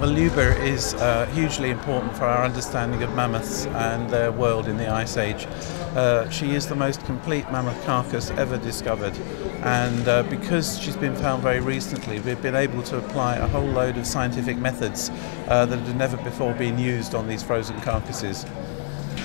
Well, Lyuba is uh, hugely important for our understanding of mammoths and their world in the Ice Age. Uh, she is the most complete mammoth carcass ever discovered, and uh, because she's been found very recently, we've been able to apply a whole load of scientific methods uh, that had never before been used on these frozen carcasses.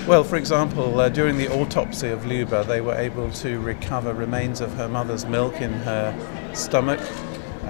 Well, for example, uh, during the autopsy of Lyuba, they were able to recover remains of her mother's milk in her stomach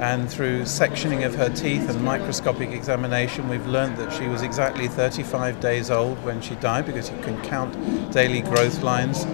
and through sectioning of her teeth and microscopic examination we've learned that she was exactly 35 days old when she died because you can count daily growth lines.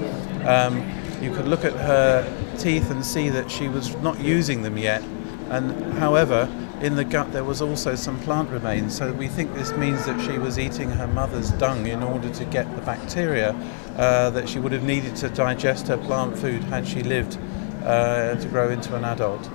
Um, you could look at her teeth and see that she was not using them yet and however in the gut there was also some plant remains so we think this means that she was eating her mother's dung in order to get the bacteria uh, that she would have needed to digest her plant food had she lived uh, to grow into an adult.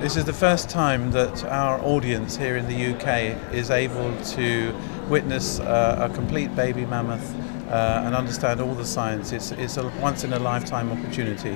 This is the first time that our audience here in the UK is able to witness uh, a complete baby mammoth uh, and understand all the science. It's, it's a once in a lifetime opportunity.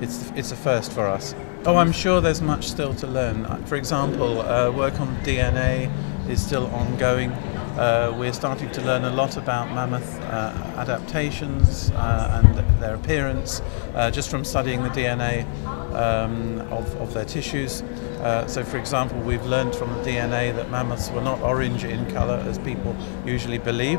It's, it's a first for us. Oh, I'm sure there's much still to learn. For example, uh, work on DNA is still ongoing. Uh, we're starting to learn a lot about mammoth uh, adaptations uh, and their appearance uh, just from studying the DNA um, of, of, their tissues. Uh, so, for example, we've learned from the DNA that mammoths were not orange in colour as people usually believe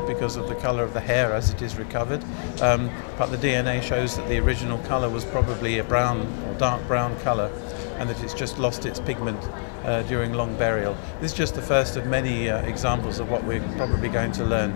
because of the colour of the hair as it is recovered. Um, but the DNA shows that the original colour was probably a brown or dark brown colour and that it's just lost its pigment uh, during long burial. This is just the first of many examples of what we're probably going to learn.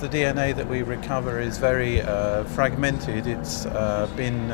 The DNA that we recover is very uh, fragmented. It's uh, been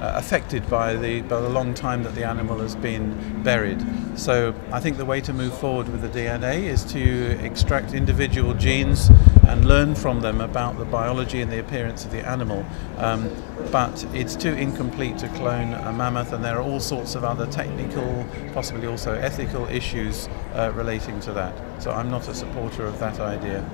uh, affected by the, by the long time that the animal has been buried. So I think the way to move forward with the DNA is to extract individual genes and learn from them about the biology and the appearance of the animal. Um, but it's too incomplete to clone a mammoth, and there are all sorts of other technical, possibly also ethical issues uh, relating to that. So I'm not a supporter of that idea.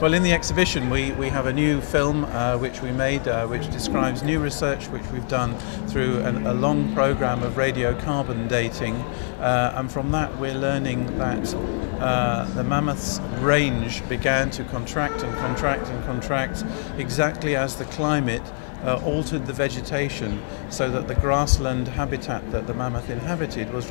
Well, in the exhibition, we, we have a new film uh, which we made, uh, which describes new research which we've done through an, a long program of radiocarbon dating, uh, and from that we're learning that uh, the mammoth's range began to contract and contract and contract exactly as the climate uh, altered the vegetation so that the grassland habitat that the mammoth inhabited was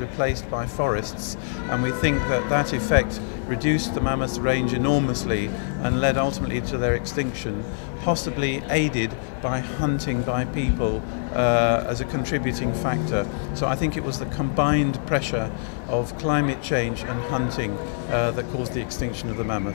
replaced by forests and we think that that effect reduced the mammoth's range enormously and led ultimately to their extinction possibly aided by hunting by people uh, as a contributing factor. So I think it was the combined pressure of climate change and hunting uh, that caused the extinction of the mammoth.